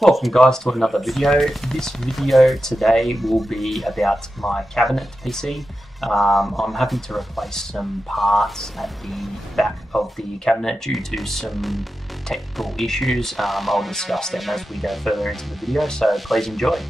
Welcome guys to another video. This video today will be about my cabinet PC. Um, I'm having to replace some parts at the back of the cabinet due to some technical issues. Um, I'll discuss them as we go further into the video, so please enjoy.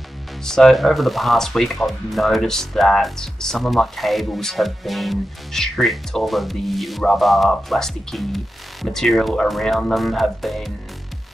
So over the past week I've noticed that some of my cables have been stripped, all of the rubber, plasticky material around them have been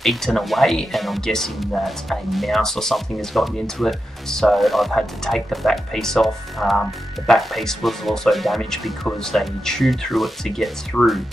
eaten away and I'm guessing that a mouse or something has gotten into it so I've had to take the back piece off. Um, the back piece was also damaged because they chewed through it to get through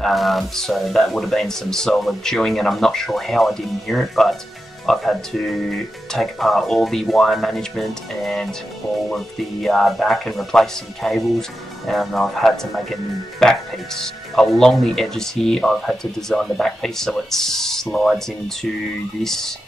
um, so that would have been some solid chewing and I'm not sure how I didn't hear it but I've had to take apart all the wire management and all of the uh, back and replace some cables and I've had to make a new back piece. Along the edges here I've had to design the back piece so it slides into this,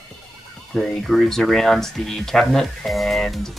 the grooves around the cabinet and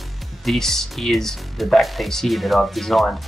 this is the back piece here that I've designed.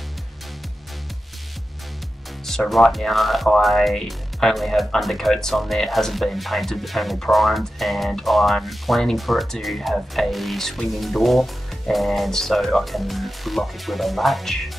So right now I only have undercoats on there, it hasn't been painted, only primed, and I'm planning for it to have a swinging door, and so I can lock it with a latch.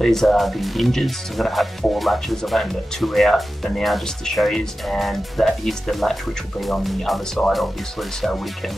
These are the hinges. I'm going to have four latches. I've only got two out for now just to show you and that is the latch which will be on the other side obviously so we can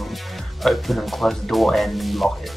open and close the door and lock it.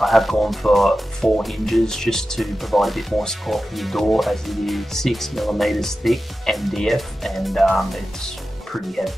I have gone for four hinges just to provide a bit more support for the door as it is six millimeters thick MDF and um, it's pretty heavy.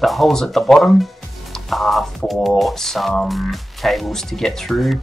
The holes at the bottom are for some cables to get through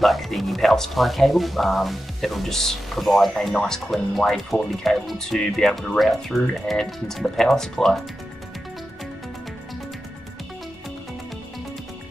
like the power supply cable. Um, it'll just provide a nice clean way for the cable to be able to route through and into the power supply.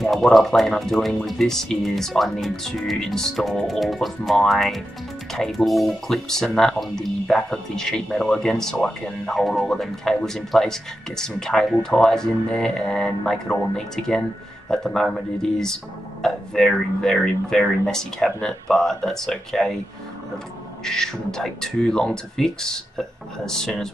Now what I plan on doing with this is I need to install all of my cable clips and that on the back of the sheet metal again so I can hold all of them cables in place, get some cable ties in there and make it all neat again. At the moment it is a very very very messy cabinet but that's okay. It shouldn't take too long to fix uh, as soon as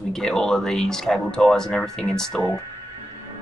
we get all of these cable ties and everything installed.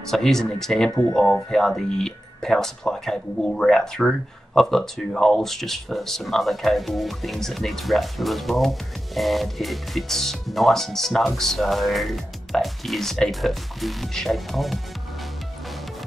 So here's an example of how the power supply cable will route through. I've got two holes just for some other cable things that need to route through as well and it fits nice and snug so that is a perfectly shaped hole.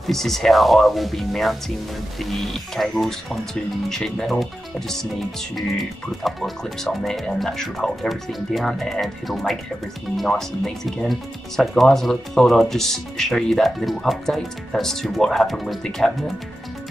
This is how I will be mounting the cables onto the sheet metal. I just need to put a couple of clips on there and that should hold everything down and it'll make everything nice and neat again. So guys, I thought I'd just show you that little update as to what happened with the cabinet.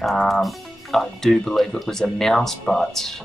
Um, I do believe it was a mouse, but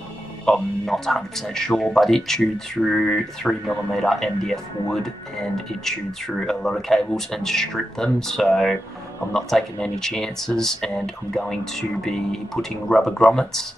I'm not 100% sure, but it chewed through 3mm MDF wood and it chewed through a lot of cables and stripped them, so I'm not taking any chances and I'm going to be putting rubber grommets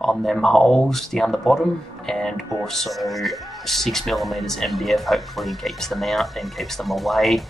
on them holes down the bottom and also 6mm MDF hopefully keeps them out and keeps them away.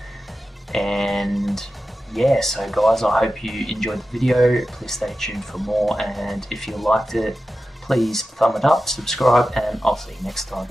And yeah so guys I hope you enjoyed the video. Please stay tuned for more and if you liked it please thumb it up subscribe and I'll see you next time